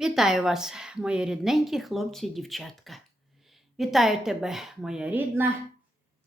Вітаю вас, мої рідненькі хлопці і дівчатка. Вітаю тебе, моя рідна,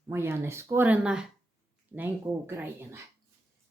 моя нескорена, ненька Україна.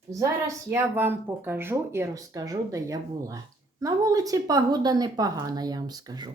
Зараз я вам покажу і розкажу, де я була. На вулиці погода непогана, я вам скажу.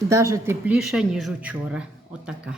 Даже тепліша, ніж учора. Отака.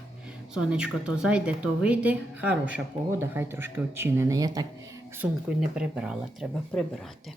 Сонечко то зайде, то вийде. Хороша погода, хай трошки відчинена. Я так сумку не прибрала, треба прибрати.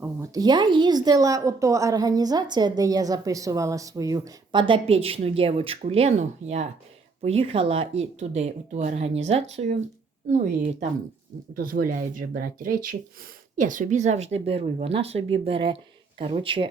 От. Я їздила, ото організація, де я записувала свою подопічну дівчинку Лену. Я поїхала і туди, у ту організацію. Ну і там дозволяють же брати речі. Я собі завжди беру, і вона собі бере. Коротше,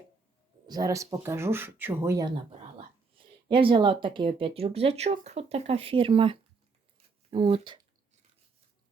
зараз покажу, чого я набрала. Я взяла такий опять рюкзачок, от така фірма. От.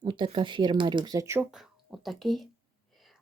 От така фірма рюкзачок. Отакий.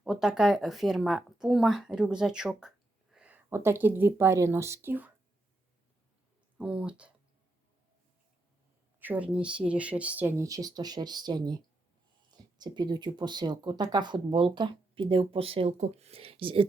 От така фірма Puma рюкзачок. Отакі дві парі носків. От. Чорні, сірі, шерстяні, чисто шерстяні. Це підуть у посилку. Така футболка піде у посилку.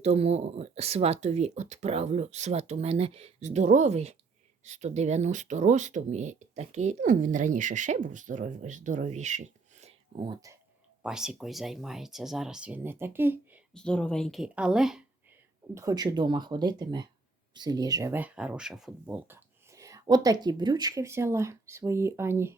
Тому сватові відправлю. Сват у мене здоровий, 190 ростом. І такий, ну, він раніше ще був здоров, здоровіший. От. Пасікою займається. Зараз він не такий здоровенький, але хоч і вдома ходитиме, в селі живе, хороша футболка. От такі брючки взяла свої Ані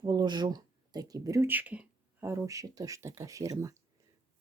положу. Такі брючки хороші, теж така фірма.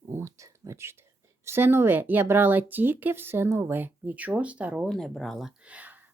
От, бачите. Все нове. Я брала тільки все нове, нічого старого не брала.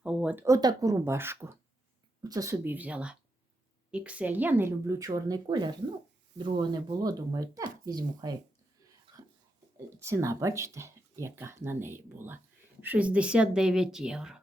От, отаку рубашку. Це собі взяла. XL. Я не люблю чорний колір, ну, другого не було, думаю, так, візьму хай. Ціна, бачите, яка на неї була? 69 євро.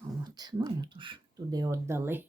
От, ну і тож туди віддали.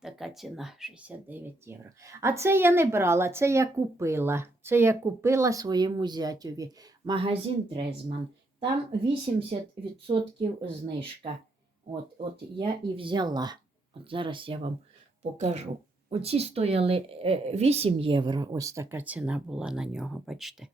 Така ціна 69 євро. А це я не брала, це я купила. Це я купила своєму зятьові. Магазин Дрезман. Там 80% знижка. От, от я і взяла. От зараз я вам покажу. Оці стояли е, 8 євро. Ось така ціна була на нього, бачите.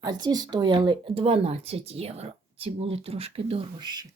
А ці стояли 12 євро. Ці були трошки дорожчі.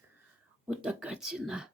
Отака ціна.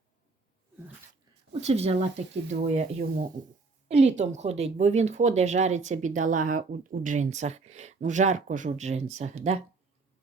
Оце взяла такі двоє йому літом ходить, бо він ходить, жариться бідолага у, у джинсах. Ну, жарко ж у джинсах, да?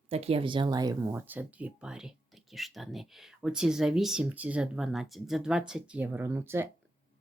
Так я взяла йому оце дві парі, такі штани. Оці за 8, ці за 12, за 20 євро. Ну, це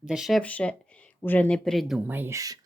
дешевше вже не придумаєш.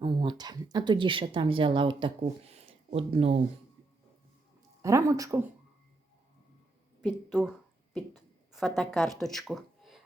От. А тоді ще там взяла отаку одну рамочку під ту під фотокарточку.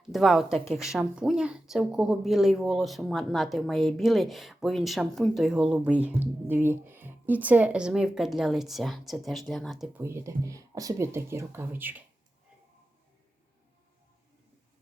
Два отаких шампуня. Це у кого білий волос, у нати в моєї білий, бо він шампунь той голубий. Дві. І це змивка для лиця. Це теж для нати поїде. А собі такі рукавички.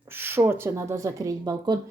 Що це треба закрити балкон?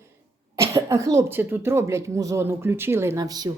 А хлопці тут роблять музон, включили на всю.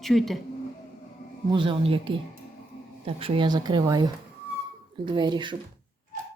Чуєте? Музон який. Так що я закриваю двері, щоб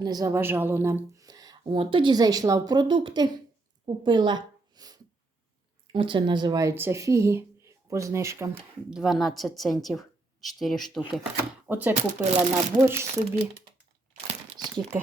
не заважало нам. От, тоді зайшла в продукти, купила. Оце називаються фіги по знижкам 12 центів 4 штуки. Оце купила на борщ собі. Скільки?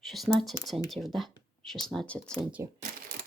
16 центів, да? 16 центів.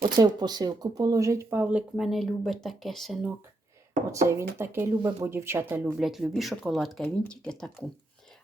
Оце в посилку положить Павлик мене любить таке синок. Оце він таке любить, бо дівчата люблять любі шоколадки, він тільки таку.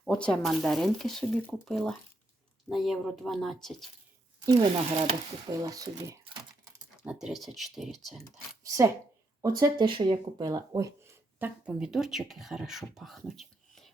Оце мандаринки собі купила на євро 12. І винограда купила собі на 34 цента. Все. Оце те, що я купила. Ой, так помідорчики хорошо пахнуть.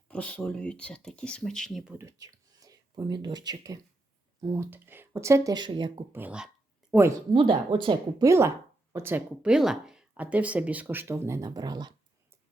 Просолюються. Такі смачні будуть помідорчики. От. Оце те, що я купила. Ой, ну да, оце купила, оце купила, а те все безкоштовне набрала.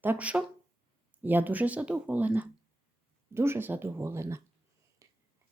Так що я дуже задоволена. Дуже задоволена.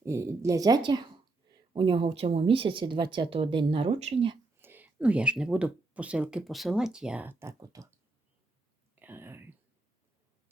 Для зятя у нього в цьому місяці 20-го день народження. Ну, я ж не буду посилки посилати, я так ото е,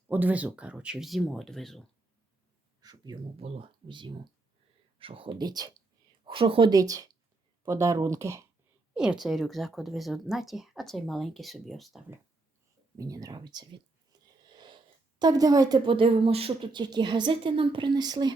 одвезу, коротше, в зиму одвезу, щоб йому було в зиму, що ходить, що ходить подарунки. І оцей рюкзак одвезу Наті, а цей маленький собі оставлю. Мені подобається він. Так, давайте подивимося, що тут які газети нам принесли.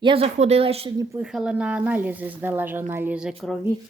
Я заходила сьогодні, поїхала на аналізи, здала ж аналізи крові.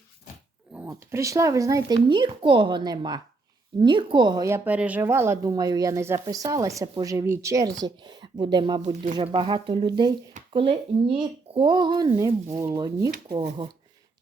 От. Прийшла, ви знаєте, нікого нема. Нікого. Я переживала, думаю, я не записалася по живій черзі. Буде, мабуть, дуже багато людей, коли нікого не було, нікого.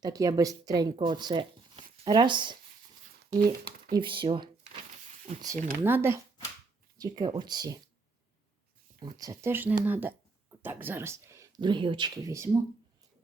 Так я бистренько оце раз і, і все. Оці не треба, тільки оці. Оце теж не треба. Так, зараз другі очки візьму.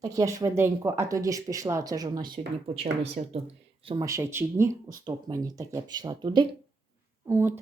Так я швиденько, а тоді ж пішла, це ж у нас сьогодні почалися ото сумасшедші дні у Стокмані. Так я пішла туди. От.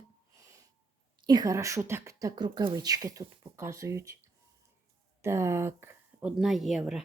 І хорошо, так, так рукавички тут показують. Так, одна євро.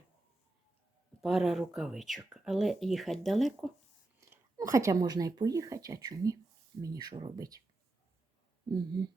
Пара рукавичок. Але їхати далеко. Ну, хоча можна і поїхати, а чому ні? Мені що робити? Угу.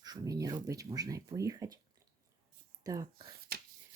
Що мені робити, можна і поїхати. Так.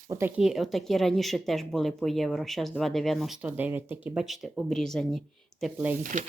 Отакі, отакі раніше теж були по євро, зараз 2,99. Такі, бачите, обрізані, тепленькі.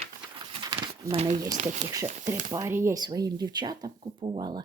У мене є таких ще три парі, я своїм дівчатам купувала.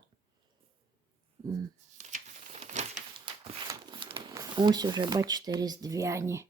Ось уже, бачите, різдвяні,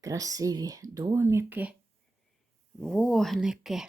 красиві домики, вогники.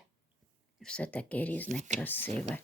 Все таке різне, красиве.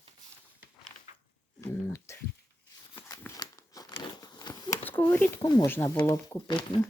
От. Сковорідку можна було б купити. Ну,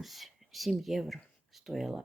ось 7 євро стоїла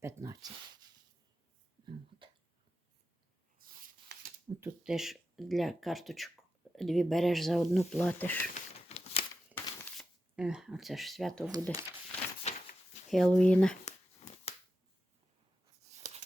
15. От. Ну, Тут теж для карточок дві береш за одну платиш. Е, Оце ж свято буде Хеллоуіна.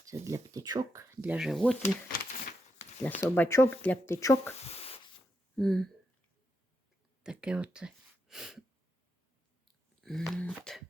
Це для птичок, для животних, для собачок, для птичок. Таке оце. От.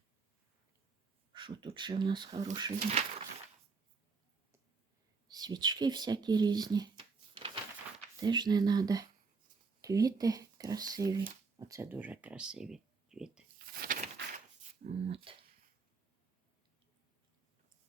Що тут ще в нас хороше? Свічки всякі різні. Теж не треба. Квіти красиві. Оце дуже красиві квіти. От.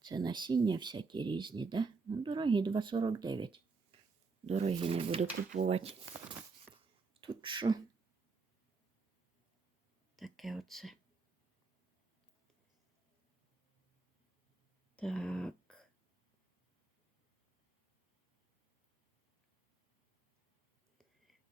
Це насіння всякі різні, да? Ну, дорогі 2,49. Дорогі не буду купувати. Тут що? Таке оце. Так.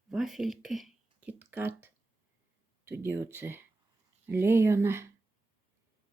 Вафельки, кіткат. Тоді оце Лейона,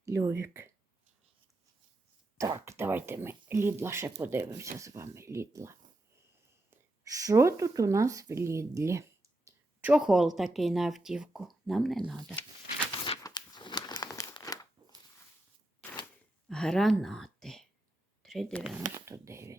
Льовік. Так, давайте ми Лідла ще подивимося з вами. Лідла. Що тут у нас в Лідлі? Чохол такий на автівку. Нам не треба. Гранати. 3,99.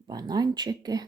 Бананчики.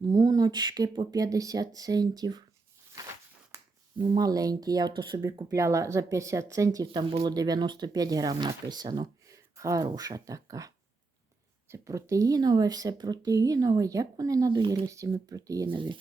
Муночки по 50 центів. Ну, маленькі. Я ото собі купляла за 50 центів, там було 95 грам написано. Хороша така. Це протеїнове, все протеїнове. Як вони надоїли з цими протеїновими?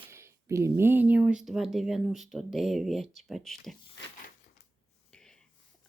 Пельмені ось 2,99. Бачите.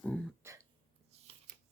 От.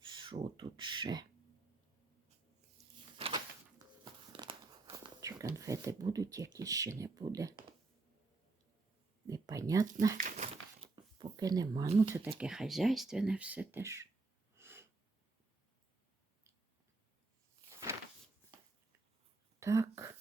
Що тут ще? Чи конфети будуть, які ще не буде? Непонятно. Поки нема. Ну, це таке хазяйственне все теж. Так.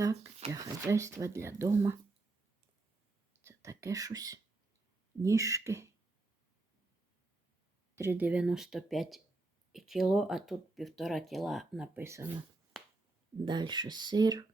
Так, для хазяйства, для дома. Це таке щось. Ніжки. 3,95 кіло, а тут півтора кіла написано. Далі сир.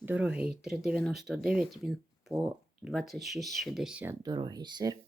Дорогий. 3,99 він по 26,60 дорогий сир.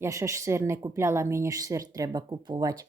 Я ще ж сир не купляла, мені ж сир треба купувати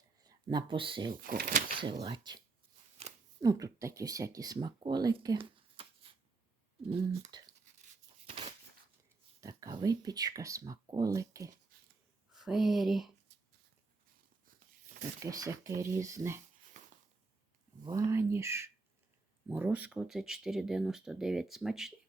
на посилку, відсилати. Ну, тут такі всякі смаколики. От. Така випічка, смаколики, фері. Таке всяке різне. Ваніш. Морозко це 4,99 смачний.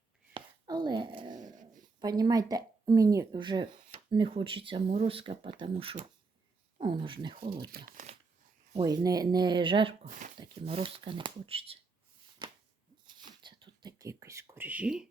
Але, е, понімаєте, мені вже не хочеться морозка, тому що ну, воно ж не холодно. Ой, не, не жарко, так і морозка не хочеться. Це тут такі якісь коржі.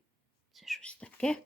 Це щось таке.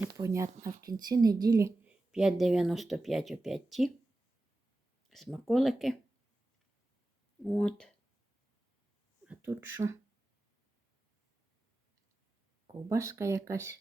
Непонятно. В кінці неділі 5,95 опять ті. Смаколики. От. А тут що? Ковбаска якась.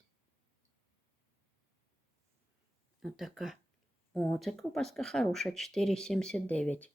Отака. О, це ковбаска хороша, 4,79.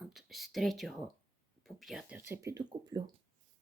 От з 3 по 5 оце піду куплю.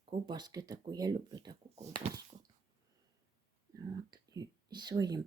Ковбаски таку, я люблю таку ковбаску. От, і, своїм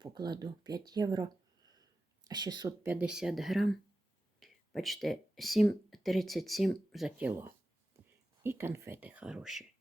покладу 5 євро, 650 грам. Бачите, 7,37 за кіло. І конфети хороші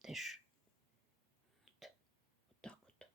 теж. От, отак от.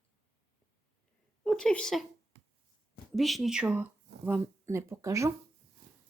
Оце і все. Більш нічого вам не покажу,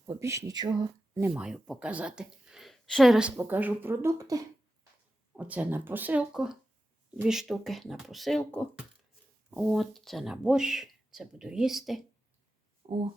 бо більш нічого не маю показати. Ще раз покажу продукти. Оце на посилку. Дві штуки на посилку. От, це на борщ, це буду їсти. О.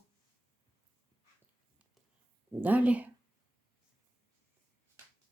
Далі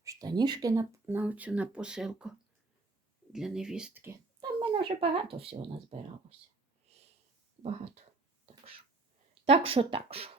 штанішки на, на цю на посилку для невістки. Там в мене вже багато всього назбиралося. Багато. Так що, так що, так що.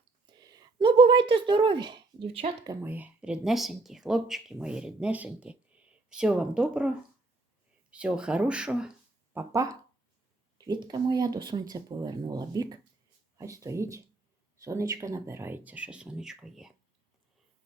Ну, бувайте здорові, дівчатка мої, ріднесенькі, хлопчики мої ріднесенькі. Всього вам доброго, всього хорошого, папа. Квітка моя до сонця повернула бік. Хай стоїть. Сонечко набирається, ще сонечко є.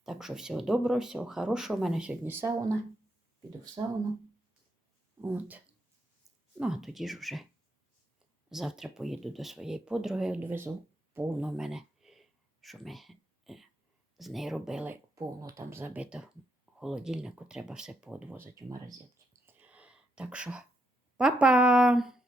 Так що всього доброго, всього хорошого. У мене сьогодні сауна. Піду в сауну. От. Ну, а тоді ж уже завтра поїду до своєї подруги, відвезу. Повно мене, що ми е, з нею робили, повно там забито холодильнику, треба все поодвозити в морозилки. Так що, па-па!